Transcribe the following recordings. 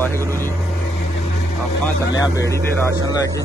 ਵਾਹਿਗੁਰੂ ਜੀ। ਆਪਾਂ ਚੱਲਿਆ ਬੇੜੀ ਤੇ ਰਾਸ਼ਨ ਲੈ ਕੇ।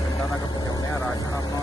ਪਿੰਡਾਂ ਤੱਕ ਪਹੁੰਚਾਉਂਦੇ ਆ ਰਾਸ਼ਨ ਆਪਾਂ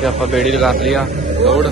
ਤੇ ਆਪਾਂ ਬੇੜੀ ਲਗਾ ਲਈ ਆ ਲੋਡ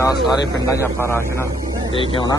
ਆ ਸਾਰੇ ਪਿੰਡਾਂ 'ਚ ਆਪਾਂ ਰਾਸ਼ਨ ਦੇ ਕੇ ਆਉਣਾ।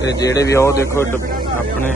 ਤੇ ਜਿਹੜੇ ਵੀ ਆ, ਉਹ ਦੇਖੋ ਆਪਣੇ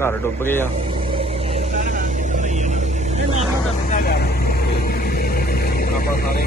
ਘਰ ਡੁੱਬ ਗਏ ਆ। ਆਪਾਂ ਸਾਰੇ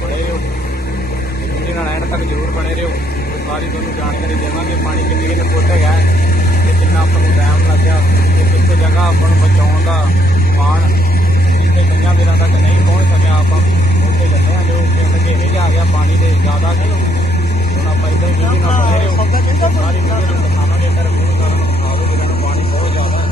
ਬੜੇ ਰਹੋ ਵੀਡੀਓ ਨਾਲ ਐਂਡ ਤੱਕ ਜ਼ਰੂਰ ਬਣੇ ਰਹੋ। ਤੇ ਸਾਰੀ ਤੁਹਾਨੂੰ ਜਾਣਕਾਰੀ ਦੇਵਾਂਗੇ। ਪਾਣੀ ਕਿੰਨੀ ਕਿੰਨੇ ਫੁੱਟ ਹੈਗਾ ਹੈ ਤੇ ਕਿੰਨਾ ਆਪਾਂ ਨੂੰ ਟਾਈਮ ਲੱਗਿਆ। ਤੇ ਕਿੱਥੇ ਜਗ੍ਹਾ ਆਪਾਂ ਨੂੰ ਬਚਾਉਣ ਦਾ ਮਾਣ ਜਿੱਥੇ ਪੰਜਾਂ ਦਿਨਾਂ ਤੱਕ ਨਹੀਂ ਪਹੁੰਚ ਸਕਿਆ। ਆਪਾਂ ਉੱਥੇ ਲੱਗੇ ਆ ਜੋ ਪਿੰਡ ਘੇਰੇ 'ਚ ਗਿਆ। ਪਾਣੀ ਦੇ ਜ਼ਿਆਦਾ ਕਿ ਹੁਣ ਆਪਾਂ ਇੱਧਰ ਵੀਡੀਓ ਨਾਲ ਬਣੇ ਰਹੋ। ਸਾਰੀ ਵੀਡੀਓ ਦਿਖਾਵਾਂਗੇ। ਇੱਧਰ ਵੀਡੀਓ ਕਰਨ ਨੂੰ ਦਿਖਾਵੇ ਜਿਹਨਾਂ ਨੂੰ ਪਾਣੀ ਬਹੁਤ ਜ਼ਿਆਦਾ ਹੈ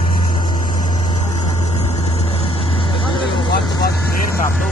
ਵੀਡੀਓ ਨੂੰ ਵੱਧ ਤੋਂ ਵੱਧ ਸ਼ੇਅਰ ਕਰ ਦਿਓ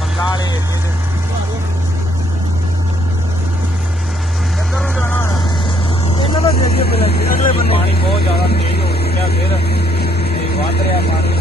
ਮੰਗਾ ਵਾਲੇ ਏਰੀਏ ਦੇ ਇਹਨਾਂ ਦਾ ਜਰੀਏ ਪਹਿਲਾਂ ਅਗਲੇ ਬੰਨੇ ਪਾਣੀ ਬਹੁਤ ਜ਼ਿਆਦਾ ਤੇਜ਼ ਹੋ ਚੁੱਕਿਆ ਫਿਰ ਤੇ ਵੱਧ ਰਿਹਾ ਪਾਣੀ।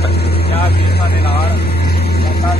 ਵੀ ਸਾਡੇ ਨਾਲ ਜਾਂਦਾ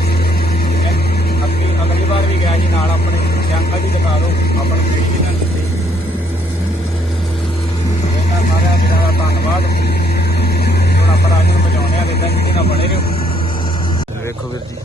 ਅੱਗੇ ਅਗਲੀ ਵਾਰ ਵੀ ਗਿਆ ਜੀ ਨਾਲ ਆਪਣੇ ਜੰਕਲ ਵੀ ਦਿਖਾ ਦਿਓ ਆਪਾਂ ਨੂੰ ਵੀ ਨਾ ਦਿੱਤੀ ਇਹਨਾਂ ਸਾਰਿਆਂ ਦਾ ਧੰਨਵਾਦ ਹੁਣ ਆਪਾਂ ਰਾਜ ਨੂੰ ਬਚਾਉਂਦੇ ਆ ਤੇ ਇਦਾਂ ਹੀ ਨਾ ਬਣੇ ਰਹੋ ਵੇਖੋ ਵੀਰ ਜੀ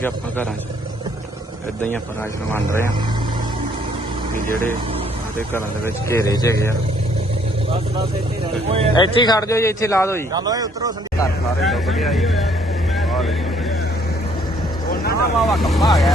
ਗਏ ਆਪਾਂ ਘਰਾਂ 'ਚ ਇਦਾਂ ਹੀ ਆਪਾਂ ਰਾਜ ਨੂੰ ਵੰਡ ਰਹੇ ਆ ਕਿ ਜਿਹੜੇ ਸਾਡੇ ਘਰਾਂ ਦੇ ਵਿੱਚ ਘੇਰੇ 'ਚ ਹੈਗੇ ਆ। ਬਸ ਬਸ ਇੱਥੇ ਹੀ ਖੜ ਜਾਓ ਜੀ ਇੱਥੇ ਲਾ ਦਿਓ ਜੀ। ਚੱਲ ਓਏ ਉਤਰੋ ਘਰ ਸਾਰੇ ਡੁੱਬ ਗਿਆ ਜੀ। ਆਹ ਦੇਖੋ ਉਹਨਾਂ ਦਾ ਵਾਵਾ ਕੰਮਾ ਆ ਗਿਆ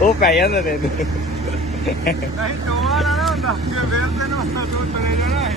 ਉਹ ਪੈ ਜਾਂਦਾ ਤੇ ਨਹੀਂ ਟੋਆ ਨਾ ਨਾ ਹੁੰਦਾ ਫੇਰ ਤੈਨੂੰ ਤੂੰ ਚਲੇ ਜਾਣਾ ਹੈ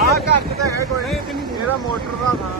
ਆ ਘੱਟ ਤਾਂ ਹੈ ਕੋਈ। ਨਹੀਂ ਇਹਦਾ ਮੋਟਰ ਦਾ ਥਾਂ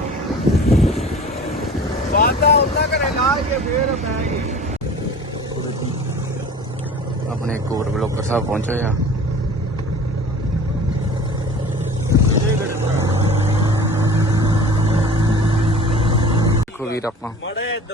ਵਾਦਾ ਉਹਨਾਂ ਘਰੇ ਲਾ ਕੇ ਫੇਰ ਪੈ ਗਈ ਆਪਣੇ ਇੱਕ ਹੋਰ ਬਲੌਗਰ ਸਾਹਿਬ ਪਹੁੰਚੇ ਆ। ਦੇਖੋ ਵੀਰ ਆਪਾਂ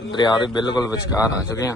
ਦਰਿਆ ਦੇ ਬਿਲਕੁਲ ਵਿਚਕਾਰ ਆ ਚੁੱਕੇ ਆ।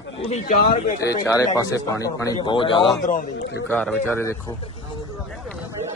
ਤੇ ਚਾਰੇ ਪਾਸੇ ਪਾਣੀ ਪਾਣੀ ਬਹੁਤ ਜ਼ਿਆਦਾ। ਤੇ ਘਰ ਵਿਚਾਰੇ ਦੇਖੋ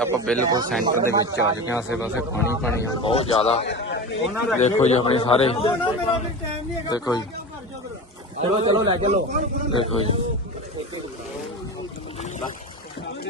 ਆਪਾਂ ਬਿਲਕੁਲ ਸੈਂਟਰ ਦੇ ਵਿੱਚ ਆ ਚੁੱਕੇ ਆ ਆਸੇ ਪਾਸੇ ਪਾਣੀ ਪਾਣੀ ਬਹੁਤ ਜ਼ਿਆਦਾ। ਦੇਖੋ ਜੀ ਆਪਣੇ ਸਾਰੇ। ਦੇਖੋ ਜੀ। ਚਲੋ ਚਲੋ ਲੈ ਕੇ ਲੋ ਦੇਖੋ ਜੀ।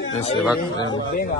ਇਹ ਸੇਵਾ ਕਰ ਰਹੇ ਨੇ।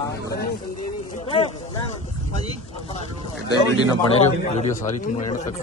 ਇਦਾਂ ਵੀਡੀਓ ਨਾ ਬਣੇ ਰਹੋ। ਵੀਡੀਓ ਸਾਰੀ ਤੁਹਾਨੂੰ ਐਂਡ ਤੱਕ।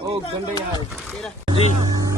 ਉਹ ਗੰਡੇ ਯਾਰ ਜੀ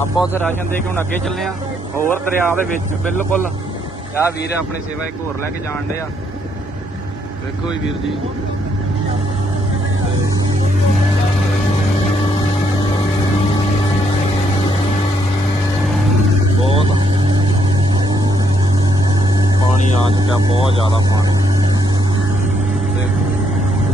ਆਪਾਂ ਉਥੇ ਰਾਸ਼ਨ ਦੇ ਕੇ ਹੁਣ ਅੱਗੇ ਚੱਲੇ ਆ ਹੋਰ ਦਰਿਆ ਦੇ ਵਿੱਚ ਬਿਲਕੁਲ। ਆ ਵੀਰ ਆਪਣੀ ਸੇਵਾ ਇੱਕ ਹੋਰ ਲੈ ਕੇ ਜਾਣ ਡੇ ਆ ਦੇਖੋ ਜੀ ਵੀਰ ਜੀ। ਬਹੁਤ ਪਾਣੀ ਆ ਚੁੱਕਿਆ, ਬਹੁਤ ਜ਼ਿਆਦਾ ਪਾਣੀ।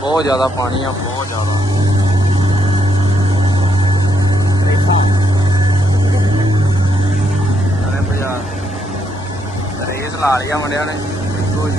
ਬਹੁਤ ਜ਼ਿਆਦਾ ਪਾਣੀ ਆ, ਬਹੁਤ ਜ਼ਿਆਦਾ। ਰੇਸ ਲਾ ਲਿਆ ਮੁੰਡਿਆਂ ਨੇ। ਦੇਖੋ ਜੀ।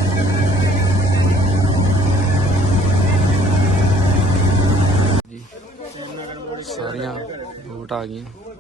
ਸਾਰੀਆਂ ਬੋਟ ਆ ਗਈਆਂ।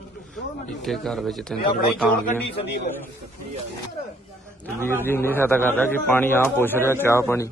ਇੱਕੇ ਘਰ ਵਿੱਚ ਤਿੰਨ ਤਿੰਨ ਬੋਟਾਂ ਆ ਗਈਆਂ। ਤੇ ਵੀਰ ਜੀ ਨਹੀਂ ਸਹਾਇਤਾ ਕਰ ਰਿਹਾ ਕਿ ਪਾਣੀ ਆ ਪੁੱਛ ਰਿਹਾ ਚਾਹ ਪਾਣੀ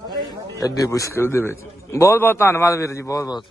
ਐਡੀ ਮੁਸ਼ਕਿਲ ਦੇ ਵਿੱਚ। ਬਹੁਤ ਬਹੁਤ ਧੰਨਵਾਦ ਵੀਰ ਜੀ ਬਹੁਤ ਬਹੁਤ।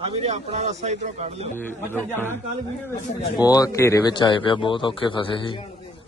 ਆ ਵੀਰੇ ਆਪਣਾ ਰਸਾ ਇਧਰੋਂ ਕੱਢ ਲਿਓ। ਇਹ ਲੋਕਾਂ ਕੱਲ ਵੀਡੀਓ ਵਿੱਚ। ਬਹੁਤ ਘੇਰੇ ਵਿੱਚ ਆਏ ਪਿਆ ਬਹੁਤ ਔਖੇ ਫਸੇ ਸੀ।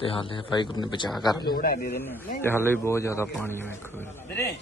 ਤੇ ਹਾਲੇ ਵਾਹਿਗੁਰੂ ਨੇ ਬਚਾ ਕਰ ਤੇ ਹਾਲੇ ਵੀ ਬਹੁਤ ਜ਼ਿਆਦਾ ਪਾਣੀ ਹੈ ਵੇਖੋ ਵੀਰੇ।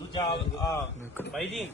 ਦੂਜਾ ਆ ਭਾਈ ਜੀ।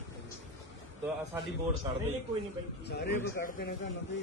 ਤਾਂ ਸਾਡੀ ਬੋਰਡ ਕੱਢ ਦੇ। ਕੋਈ ਨਹੀਂ ਭਾਈ ਸਾਰੇ ਕੋ ਕੱਢ ਦੇਣੇ ਤੁਹਾਨੂੰ ਤੇ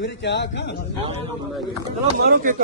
ਵੀਰੇ ਚਾਹ ਖਾ। ਚਲੋ ਮਾਰੋ ਕੇਕ।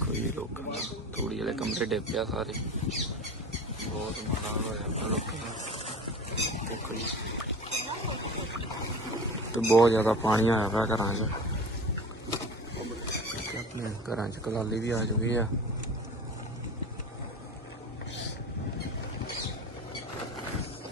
ਕੋਈ ਲੋਕ ਥੋੜੀ ਵਾਲੇ ਕਮਰੇ ਪਿਆ ਸਾਰੇ। ਬਹੁਤ ਮਾੜਾ ਹੋਇਆ ਲੋਕਾਂ ਦਾ। ਜੀ। ਤੇ ਬਹੁਤ ਜ਼ਿਆਦਾ ਪਾਣੀ ਆਇਆ ਪਿਆ ਘਰਾਂ 'ਚ। ਆਪਣੇ ਘਰਾਂ 'ਚ ਕਲਾਲੀ ਵੀ ਆ ਚੁੱਕੀ ਆ।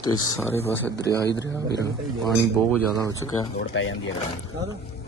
ਤੇ ਸਾਰੇ ਪਾਸੇ ਦਰਿਆ ਹੀ ਦਰਿਆ ਵੀਰ ਪਾਣੀ ਬਹੁਤ ਜ਼ਿਆਦਾ ਹੋ ਚੁੱਕਿਆ। ਲੋੜ ਪੈ ਜਾਂਦੀ ਹੈ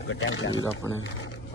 ਗੱਟਿਆਂ ਵਿੱਚ ਆਪਣੇ।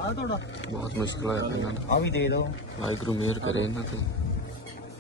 ਆ ਤੁਹਾਡਾ? ਬਹੁਤ ਮੁਸ਼ਕਲ ਆਇਆ ਇਹਨਾਂ ਦਾ। ਆ ਵੀ ਦੇ ਦਿਓ। ਵਾਹਿਗੁਰੂ ਮਿਹਰ ਕਰੇ ਇਹਨਾਂ ਤੇ।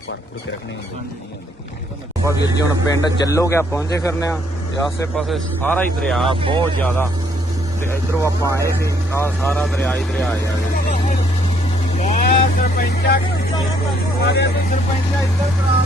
ਪਰਪੁਰ ਕੇ ਰੱਖਣੇ ਨਹੀਂ ਆਪਾਂ ਵੀਰ ਜੀ ਹੁਣ ਪਿੰਡ ਜੱਲੋ ਗਿਆ ਪਹੁੰਚੇ ਫਿਰਨੇ ਆ। ਤੇ ਆਸੇ ਪਾਸੇ ਸਾਰਾ ਹੀ ਦਰਿਆ ਬਹੁਤ ਜ਼ਿਆਦਾ। ਤੇ ਇਧਰੋਂ ਆਪਾਂ ਆਏ ਸੀ ਆ ਸਾਰਾ ਦਰਿਆ ਹੀ ਦਰਿਆ ਆਇਆ ਵਾਹ ਸਰਪੰਚਾ। ਆ ਸਰਪੰਚਾ ਇੱਧਰ ਕਰਾ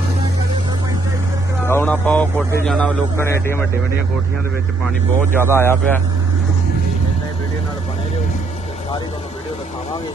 ਆਪਾਂ ਉਹ ਕੋਠੇ ਜਾਣਾ ਲੋਕਾਂ ਨੇ ਏਡੀਆਂ ਵੱਡੀਆਂ ਵੱਡੀਆਂ ਕੋਠੀਆਂ ਦੇ ਵਿੱਚ ਪਾਣੀ ਬਹੁਤ ਜ਼ਿਆਦਾ ਆਇਆ ਪਿਆ। ਇੰਨੇ ਵੀਡੀਓ ਨਾਲ ਬਣੇ ਰਹੋ ਤੇ ਸਾਰੀ ਤੁਹਾਨੂੰ ਵੀਡੀਓ ਦਿਖਾਵਾਂਗੇ।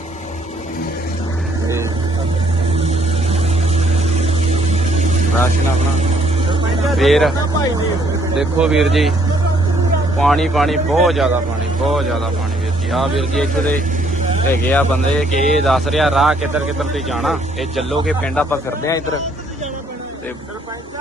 ਤੇ ਰਾਸ਼ਨ ਆਪਣਾ। ਵੀਰ ਦੇਖੋ ਵੀਰ ਜੀ ਪਾਣੀ ਪਾਣੀ ਬਹੁਤ ਜ਼ਿਆਦਾ ਪਾਣੀ ਬਹੁਤ ਜ਼ਿਆਦਾ ਪਾਣੀ ਵੀਰ ਜੀ। ਆ ਵੀਰ ਜੀ ਇੱਥੇ ਦੇ ਹੈਗੇ ਆ ਬੰਦੇ ਕਿ ਇਹ ਦੱਸ ਰਿਹਾ ਰਾਹ ਕਿੱਧਰ ਕਿੱਧਰ ਤੇ ਜਾਣਾ। ਇਹ ਜੱਲੋਗੇ ਪਿੰਡ ਆਪਾਂ ਫਿਰਦੇ ਆ ਇੱਧਰ। ਤੇ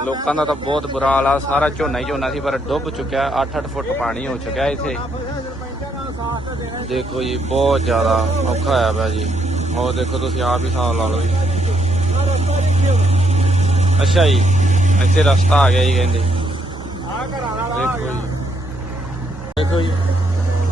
ਲੋਕਾਂ ਦਾ ਤਾਂ ਬਹੁਤ ਬੁਰਾ ਹਾਲ ਆ। ਸਾਰਾ ਝੋਨਾ ਹੀ ਝੋਨਾ ਸੀ, ਪਰ ਡੁੱਬ ਚੁੱਕਿਆ 8-8 ਫੁੱਟ ਪਾਣੀ ਹੋ ਚੁੱਕਿਆ ਇੱਥੇ। ਦੇਖੋ ਜੀ, ਬਹੁਤ ਜ਼ਿਆਦਾ ਔਖਾ ਹੋਇਆ ਪਿਆ ਜੀ। ਹੋਰ ਦੇਖੋ, ਤੁਸੀਂ ਆਪ ਹੀ ਹਿਸਾਬ ਲਾ ਲਓ ਜੀ। ਅੱਛਾ ਜੀ, ਇੱਥੇ ਰਸਤਾ ਆ ਗਿਆ ਜੀ, ਕਹਿੰਦੇ। ਦੇਖੋ ਜੀ। ਦੇਖੋ ਜੀ,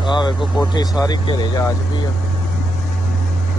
ਆਹ ਵੇਖੋ, ਕੋਠੀ ਸਾਰੀ ਘੇਰੇ ਜਾ ਚੁੱਕੀ ਆ।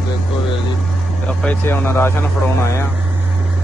ਦੇਖੋ ਵੀਰ ਜੀ, ਆਪਾਂ ਇੱਥੇ ਹੁਣ ਰਾਸ਼ਨ ਫੜਾਉਣ ਆਏ ਆ।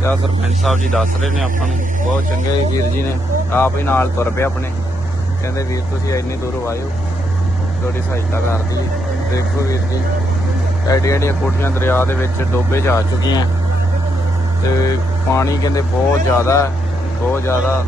ਤੇ ਆਹ ਸਰਪੰਚ ਸਾਹਿਬ ਜੀ ਦੱਸ ਰਹੇ ਨੇ ਆਪਾਂ ਨੂੰ। ਬਹੁਤ ਚੰਗੇ ਵੀਰ ਜੀ ਨੇ ਆਪ ਹੀ ਨਾਲ ਤੁਰ ਪਏ ਆਪਣੇ। ਕਹਿੰਦੇ, ਵੀਰ, ਤੁਸੀਂ ਇੰਨੀ ਦੂਰੋਂ ਆਏ ਹੋ ਤੁਹਾਡੀ ਸਹਾਇਤਾ ਕਰਦੀ ਦੇਖੋ ਵੀਰ ਜੀ, ਐਡੀਆਂ ਐਡੀਆਂ ਕੋਠੀਆਂ ਦਰਿਆ ਦੇ ਵਿੱਚ ਡੋਬੇ ਜਾ ਚੁੱਕੀਆਂ। ਤੇ ਪਾਣੀ ਕਹਿੰਦੇ ਬਹੁਤ ਜ਼ਿਆਦਾ ਬਹੁਤ ਜ਼ਿਆਦਾ।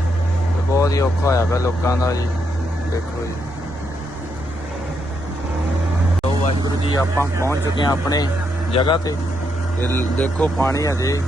ਤੇ ਬਹੁਤ ਹੀ ਔਖਾ ਹੋਇਆ ਪਿਆ ਲੋਕਾਂ ਦਾ ਜੀ। ਦੇਖੋ ਜੀ। ਲੋ ਵਾਹਿਗੁਰੂ ਜੀ, ਆਪਾਂ ਪਹੁੰਚ ਚੁੱਕੇ ਹਾਂ ਆਪਣੇ ਜਗ੍ਹਾ ਤੇ। ਤੇ ਦੇਖੋ ਪਾਣੀ ਅਜੇ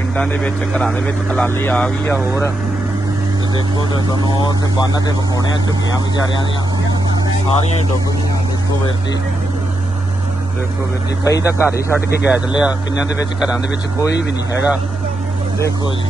ਪਿੰਡਾਂ ਦੇ ਵਿੱਚ, ਘਰਾਂ ਦੇ ਵਿੱਚ ਖਲਾਲੀ ਆ ਗਈ ਆ ਹੋਰ। ਤੇ ਦੇਖੋ ਤੇ ਤੁਹਾਨੂੰ ਉਹ ਤੇ ਬੰਨ ਤੇ ਵਿਖਾਉਣੇ ਆ, ਝੁੱਗੀਆਂ ਵਿਚਾਰਿਆਂ ਦੀਆਂ। ਸਾਰੀਆਂ ਹੀ ਡੁੱਬ ਗਈਆਂ, ਦੇਖੋ ਵੀਰ ਜੀ। ਦੇਖੋ ਵੀਰ ਜੀ, ਕਈ ਤਾਂ ਘਰ ਹੀ ਛੱਡ ਕੇ ਗਏ ਚੱਲਿਆ ਕਿੰਨਿਆਂ ਦੇ ਵਿੱਚ, ਘਰਾਂ ਦੇ ਵਿੱਚ ਕੋਈ ਵੀ ਨਹੀਂ ਹੈਗਾ। ਦੇਖੋ ਜੀ।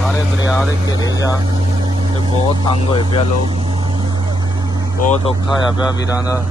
ਸਾਰੇ ਦਰਿਆ ਦੇ ਘੇਰੇ ਜਾ ਤੇ ਬਹੁਤ ਤੰਗ ਹੋਏ ਪਿਆ ਲੋਕ। ਬਹੁਤ ਔਖਾ ਹੋਇਆ ਪਿਆ ਵੀਰਾਂ ਦਾ।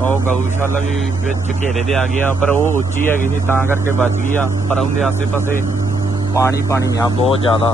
ਉਹ ਗਊਸ਼ਾਲਾ ਵੀ ਵਿੱਚ ਘੇਰੇ ਦੇ ਆ ਗਿਆ, ਪਰ ਉਹ ਉੱਚੀ ਹੈਗੀ ਸੀ, ਤਾਂ ਕਰਕੇ ਬਚ ਗਈ ਆ, ਪਰ ਉਹਦੇ ਆਸੇ-ਪਾਸੇ ਪਾਣੀ ਪਾਣੀ ਆ, ਬਹੁਤ ਜ਼ਿਆਦਾ।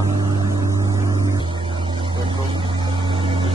ਦੇਖੋ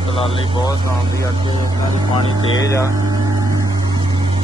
ਕਲਾਲੀ ਬਹੁਤ ਸਾਉਂਦੀ ਅੱਗੇ ਉਹਨਾਂ ਦੀ ਪਾਣੀ ਤੇਜ਼ ਆ।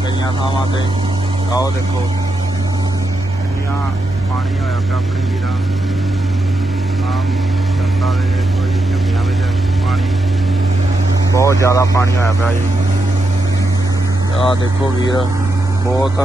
ਕਈਆਂ ਥਾਵਾਂ ਤੇ, ਆਓ ਦੇਖੋ। ਇੰਨਾ ਪਾਣੀ ਹੋਇਆ ਪਿਆ ਆਪਣੇ ਵੀਰਾਂ ਆਮ ਜਨਤਾ ਦੇ ਦੇਖੋ ਜੀ ਝੁੱਗੀਆਂ ਵਿੱਚ ਪਾਣੀ, ਬਹੁਤ ਜ਼ਿਆਦਾ ਪਾਣੀ ਹੋਇਆ ਪਿਆ ਜੀ। ਆਹ ਦੇਖੋ ਵੀਰ, ਬਹੁਤ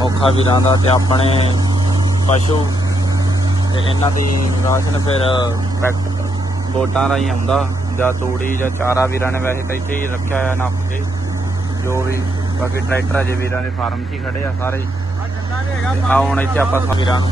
ਔਖਾ ਵੀਰਾਂ ਦਾ ਤੇ ਆਪਣੇ ਪਸ਼ੂ ਤੇ ਇਹਨਾਂ ਦੀ ਰਾਸ਼ਨ ਫਿਰ ਪੈਕਟ ਬੋਟਾਂ ਰਾਹੀਂ ਆਉਂਦਾ, ਜਾਂ ਤੂੜੀ, ਜਾਂ ਚਾਰਾ ਵੀਰਾਂ ਨੇ ਵੈਸੇ ਤਾਂ ਇੱਥੇ ਹੀ ਰੱਖਿਆ ਹੋਇਆ ਨਾ ਕੇ, ਜੋ ਵੀ ਬਾਕੀ ਟਰੈਕਟਰ ਅਜੇ ਵੀਰਾਂ ਦੇ ਫਾਰਮ 'ਚ ਹੀ ਖੜੇ ਆ ਸਾਰੇ। ਹੀ। ਆ ਹੁਣ ਇੱਥੇ ਆਪਾਂ ਵੀਰਾਂ ਨੂੰ।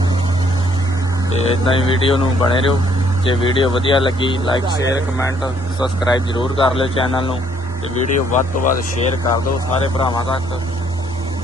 ਤੇ ਇਦਾਂ ਹੀ ਵੀਡੀਓ ਨੂੰ ਬਣੇ ਰਹੋ। ਜੇ ਵੀਡੀਓ ਵਧੀਆ ਲੱਗੀ ਲਾਈਕ ਸ਼ੇਅਰ ਕਮੈਂਟ ਸਬਸਕ੍ਰਾਈਬ ਜਰੂਰ ਕਰ ਲਿਓ ਚੈਨਲ ਨੂੰ। ਤੇ ਵੀਡੀਓ ਵੱਧ ਤੋਂ ਵੱਧ ਸ਼ੇਅਰ ਕਰ ਦਿਓ। ਸਾਰੇ ਭਰਾਵਾਂ ਤੱਕ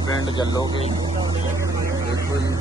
ਪਿੰਡ ਚੱਲੋਗੇ ਦੇਖੋ ਜੀ।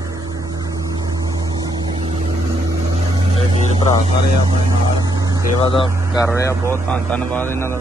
ਇਹ ਵੀਰ ਭਰਾ ਸਾਰੇ ਆਪਣੇ ਨਾਲ ਸੇਵਾ ਦਾ ਕਰ ਰਹੇ। ਆ ਬਹੁਤ ਧੰਨ ਧੰਨਵਾਦ ਇਹਨਾਂ ਦਾ।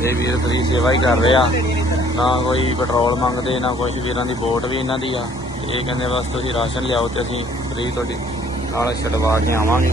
ਇਹ ਵੀਰ ਫਰੀ ਸੇਵਾ ਹੀ ਕਰ ਰਹੇ। ਆ ਨਾ ਕੋਈ ਪੈਟਰੋਲ ਮੰਗਦੇ, ਨਾ ਕੁਝ ਵੀਰਾਂ ਦੀ ਵੋਟ ਵੀ ਇਹਨਾਂ ਦੀ ਆ। ਇਹ ਕਹਿੰਦੇ ਬਸ ਤੁਸੀਂ ਰਾਸ਼ਨ ਲਿਆਓ ਤੇ ਅਸੀਂ ਫਰੀ ਤੁਹਾਡੀ ਨਾਲ ਛਡਵਾ ਕੇ ਆਵਾਂਗੇ।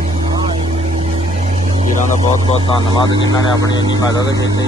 ਵੀਰਾਂ ਦਾ ਬਹੁਤ ਬਹੁਤ ਧੰਨਵਾਦ ਜਿਨ੍ਹਾਂ ਨੇ ਆਪਣੀ ਇੰਨੀ ਮਦਦ ਕੀਤੀ।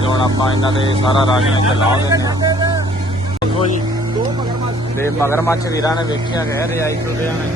ਤੇ ਹੁਣ ਆਪਾਂ ਇਹਨਾਂ ਦੇ ਸਾਰਾ ਰਾਸ਼ਨ ਇੱਥੇ ਲਾ ਦਿੰਦੇ ਆ ਦੇਖੋ ਜੀ, ਤੇ ਮਗਰਮੱਛ ਵੀਰਾਂ ਨੇ ਵੇਖਿਆ ਗਿਆ ਰਜਾਈ ਚੁੱਲਿਆਂ ਨੇ।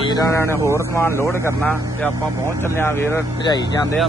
ਵੀਰਾਂ ਨੇ ਹੋਰ ਸਮਾਨ ਲੋਡ ਕਰਨਾ ਤੇ ਆਪਾਂ ਪਹੁੰਚ ਚੱਲੇ ਆ ਵੀਰ ਭਜਾਈ ਜਾਂਦੇ ਆ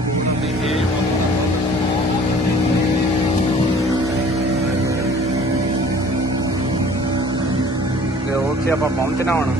ਤੇ ਉੱਥੇ ਆਪਾਂ ਪਹੁੰਚਣਾ ਹੁਣ।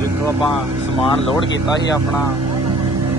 ਜਿੱਥੋਂ ਆਪਾਂ ਸਮਾਨ ਲੋਡ ਕੀਤਾ ਸੀ ਆਪਣਾ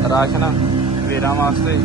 ਰਾਸ਼ਨ ਵੀਰਾਂ ਵਾਸਤੇ।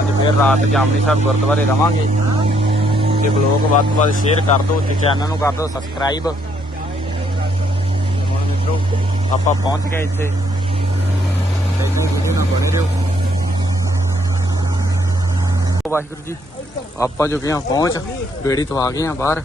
ਅੱਜ ਫੇਰ ਰਾਤ ਜਾਮਨੀ ਸਾਹਿਬ ਗੁਰਦੁਆਰੇ ਰਵਾਂਗੇ। ਤੇ ਬਲੌਗ ਵੱਧ ਤੋਂ ਵੱਧ ਸ਼ੇਅਰ ਕਰ ਦਿਓ ਤੇ ਚੈਨਲ ਨੂੰ ਕਰ ਦਿਓ ਸਬਸਕ੍ਰਾਈਬ ਹੁਣ ਮਿੱਤਰੋ ਆਪਾਂ ਪਹੁੰਚ ਗਏ ਇੱਥੇ। ਤੈਨੂੰ ਵੀਡੀਓ ਨਾਲ ਬਣੇ ਰਹੋ ਵਾਹਿਗੁਰੂ ਜੀ, ਆਪਾਂ ਜੋ ਗਏ ਆ ਪਹੁੰਚ, ਬੇੜੀ ਤੋਂ ਆ ਗਏ ਆ ਬਾਹਰ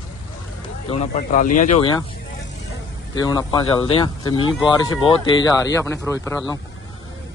ਤੇ ਹੁਣ ਆਪਾਂ ਟਰਾਲੀਆਂ 'ਚ ਹੋ ਗਏ ਆ ਤੇ ਹੁਣ ਆਪਾਂ ਚੱਲਦੇ ਆ ਤੇ ਮੀਂਹ ਬਾਰਿਸ਼ ਬਹੁਤ ਤੇਜ਼ ਆ ਰਹੀ ਆ ਆਪਣੇ ਫਿਰੋਜ਼ਪੁਰ ਵੱਲੋਂ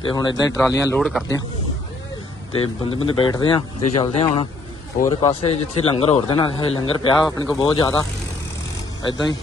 ਤੇ ਹੁਣ ਇਦਾਂ ਹੀ ਟਰਾਲੀਆਂ ਲੋਡ ਕਰਦੇ ਆ ਤੇ ਬੰਦੇ ਬੰਦੇ ਬੈਠਦੇ ਆ ਤੇ ਚੱਲਦੇ ਆ ਹੁਣ। ਹੋਰ ਪਾਸੇ ਜਿੱਥੇ ਲੰਗਰ ਹੋਰ ਦੇ ਨਾਲ ਹੈ ਲੰਗਰ ਪਿਆ ਆਪਣੇ ਕੋਲ ਬਹੁਤ ਜ਼ਿਆਦਾ। ਇਦਾਂ ਹੀ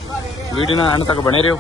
ਵੀਡੀਓ ਨਾਲ ਐਂਡ ਤੱਕ ਬਣੇ ਰਹੋ।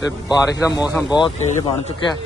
ਤੇ ਬਾਰਿਸ਼ ਦਾ ਮੌਸਮ ਬਹੁਤ ਤੇਜ਼ ਬਣ ਚੁੱਕਿਆ। ਹੈ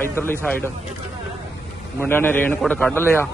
ਇਧਰਲੀ ਸਾਈਡ ਮੁੰਡਿਆਂ ਨੇ ਰੇਨਕੋਟ ਕੱਢ ਲਿਆ।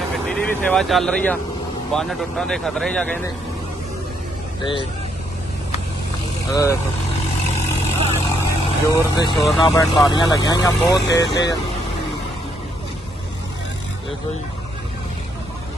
ਮਿੱਟੀ ਦੀ ਵੀ ਸੇਵਾ ਚੱਲ ਰਹੀ ਆ। ਬੰਨ ਟੁੱਟਣ ਦੇ ਖਤਰੇ ਜਾ ਕਹਿੰਦੇ। ਤੇ ਜ਼ੋਰ ਦੇ ਸ਼ੋਰ ਨਾਲ ਬੈ ਟਰਾਲੀਆਂ ਲੱਗੀਆਂ ਹੋਈਆਂ, ਬਹੁਤ ਤੇਜ਼ ਤੇਜ਼। ਦੇਖੋ ਜੀ,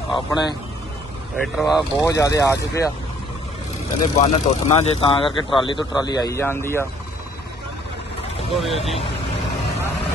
ਆਪਣੇ ਟਰੈਕਟਰ ਵਾ ਬਹੁਤ ਜ਼ਿਆਦਾ ਆ ਚੁੱਕੇ ਆ ਕਹਿੰਦੇ ਬੰਨ ਟੁੱਟਣਾ ਜੇ ਤਾਂ ਕਰਕੇ ਟਰਾਲੀ ਤੋਂ ਟਰਾਲੀ ਆਈ ਜਾਂਦੀ ਆ। ਦੇਖੋ ਵੀਰ ਜੀ।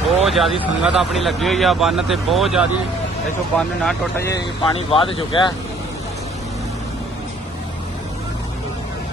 ਬਹੁਤ ਜ਼ਿਆਦੀ ਸੰਗਤ ਆਪਣੀ ਲੱਗੀ ਹੋਈ ਆ ਬੰਨ ਤੇ ਬਹੁਤ ਜ਼ਿਆਦੀ ਦੇਖੋ ਬੰਨ ਨਾ ਟੁੱਟ ਜੇ ਪਾਣੀ ਵੱਧ ਚੁੱਕਿਆ।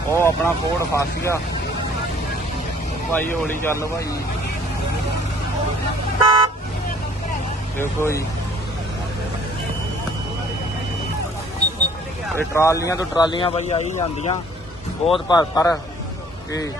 ਉਹ ਆਪਣਾ ਫੋੜ ਫਸ ਗਿਆ। ਭਾਈ ਹੌਲੀ ਚੱਲ ਭਾਈ। ਦੇਖੋ ਜੀ। ਇਹ ਟਰਾਲੀਆਂ ਤੋਂ ਟਰਾਲੀਆਂ ਭਾਈ ਆਈ ਜਾਂਦੀਆਂ। ਬਹੁਤ ਭਰ ਭਰ ਕਿ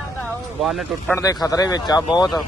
ਬੰਨ ਟੁੱਟਣ ਦੇ ਖਤਰੇ ਵਿੱਚ ਆ ਬਹੁਤ।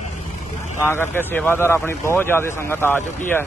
ਤਾਂ ਕਰਕੇ ਸੇਵਾਦਾਰ ਆਪਣੀ ਬਹੁਤ ਜ਼ਿਆਦਾ ਸੰਗਤ ਆ ਚੁੱਕੀ ਹੈ।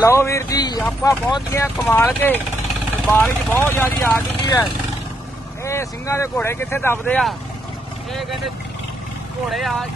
ਲਓ ਵੀਰ ਜੀ, ਆਪਾਂ ਪਹੁੰਚ ਗਏ ਕਮਾਲ ਕੇ ਤੇ ਬਾਰਿਸ਼ ਬਹੁਤ ਜ਼ਿਆਦਾ ਆ ਚੁੱਕੀ ਹੈ। ਇਹ ਸਿੰਘਾਂ ਦੇ ਘੋੜੇ ਕਿੱਥੇ ਦੱਬਦੇ ਆ? ਇਹ ਕਹਿੰਦੇ ਘੋੜੇ ਆ।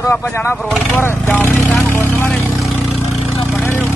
ਹੁਣ ਆਪਾਂ ਜਾਣਾ ਫਿਰੋਜ਼ਪੁਰ ਜਾਮਨੀ ਸਾਹਿਬ ਗੁਰਦੁਆਰੇ ਤਾਂ ਬਣੇ ਰਹੋ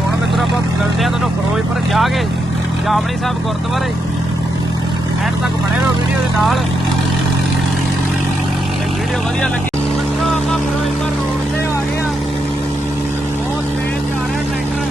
ਹੁਣ ਮਿੱਤਰੋ ਆਪਾਂ ਮਿਲਦੇ ਆ ਤੁਹਾਨੂੰ ਫਿਰੋਜ਼ਪੁਰ ਜਾ ਕੇ ਜਾਮਨੀ ਸਾਹਿਬ ਗੁਰਦੁਆਰੇ ਐਂਡ ਤੱਕ ਬਣੇ ਰਹੋ ਵੀਡੀਓ ਦੇ ਨਾਲ ਤੇ ਵੀਡੀਓ ਵਧੀਆ ਲੱਗੀ ਮਿੱਤਰੋ ਆਪਾਂ ਫਿਰੋਜ਼ਪੁਰ ਰੋਡ ਤੇ ਆ ਗਏ ਆ ਬਹੁਤ ਤੇਜ਼ ਜਾ ਰਿਹਾ ਟਰੈਕਟਰ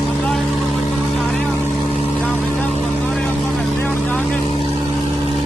ਬੰਦਾ ਇੱਕ ਫਿਰੋਜ਼ਪੁਰ ਨੂੰ ਜਾ ਰਿਹਾ ਜਾਮਨੀ ਸਾਹਿਬ ਗੁਰਦੁਆਰੇ ਆਪਾਂ ਮਿਲਦੇ ਹਾਂ ਹੁਣ ਜਾ ਕੇ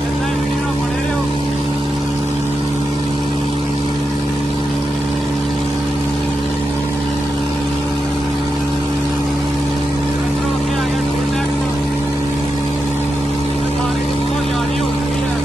ਇੱਦਾਂ ਹੀ ਵੀਡੀਓ ਨਾਲ ਬਣੇ ਰਹੋ ਮਿੱਤਰੋ ਅੱਗੇ ਆ ਗਿਆ ਟੂਲ ਟੈਕਸ ਬਾਰਿਸ਼ ਬਹੁਤ ਜ਼ਿਆਦਾ ਹੋ ਰਹੀ ਹੈ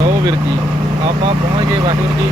ਲੋ ਵੀਰ ਜੀ, ਆਪਾਂ ਪਹੁੰਚ ਗਏ ਵਾਹਿਗੁਰੂ ਜੀ,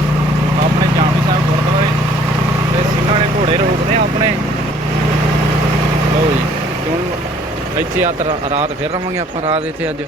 ਆਪਣੇ ਜਾਮੀ ਸਾਹਿਬ ਗੁਰਦੁਆਰੇ, ਤੇ ਸਿੰਘਾਂ ਨੇ ਘੋੜੇ ਰੋਕਦੇ ਆਪਣੇ। ਲੋ ਜੀ ਹੁਣ ਇੱਥੇ ਆ ਰਾਤ ਫਿਰ ਰਵਾਂਗੇ ਆਪਾਂ, ਰਾਤ ਇੱਥੇ ਅੱਜ।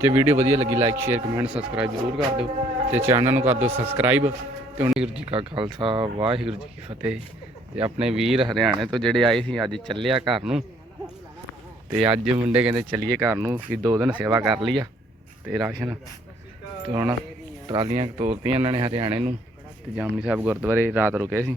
ਤੇ ਵੀਡੀਓ ਵਧੀਆ ਲੱਗੀ ਲਾਈਕ ਸ਼ੇਅਰ ਕਮੈਂਟ ਸਬਸਕ੍ਰਾਈਬ ਜ਼ਰੂਰ ਕਰ ਦਿਓ। ਤੇ ਚੈਨਲ ਨੂੰ ਕਰ ਦਿਓ ਸਬਸਕ੍ਰਾਈਬ ਤੇ ਵਾਹਿਗੁਰੂ ਜੀ ਕਾ ਖਾਲਸਾ, ਵਾਹਿਗੁਰੂ ਜੀ ਕੀ ਫਤਿਹ। ਤੇ ਆਪਣੇ ਵੀਰ ਹਰਿਆਣੇ ਤੋਂ ਜਿਹੜੇ ਆਏ ਸੀ, ਅੱਜ ਚੱਲਿਆ ਘਰ ਨੂੰ। ਤੇ ਅੱਜ ਮੁੰਡੇ ਕਹਿੰਦੇ ਚੱਲੀਏ ਘਰ ਨੂੰ, ਵੀ ਦੋ ਦਿਨ ਸੇਵਾ ਕਰ ਲਈ ਆ। ਤੇ ਰਾਸ਼ਨ ਤੇ ਹੁਣ ਟਰਾਲੀਆਂ ਤੋਰਤੀਆਂ ਇਹਨਾਂ ਨੇ ਹਰਿਆਣੇ ਨੂੰ ਤੇ ਜਾਮਨੀ ਸਾਹਿਬ ਗੁਰਦੁਆਰੇ ਰਾਤ ਰੁਕੇ ਸੀ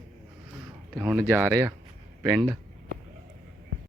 ਤੇ ਹੁਣ ਜਾ ਰਹੇ ਆ ਪਿੰਡ।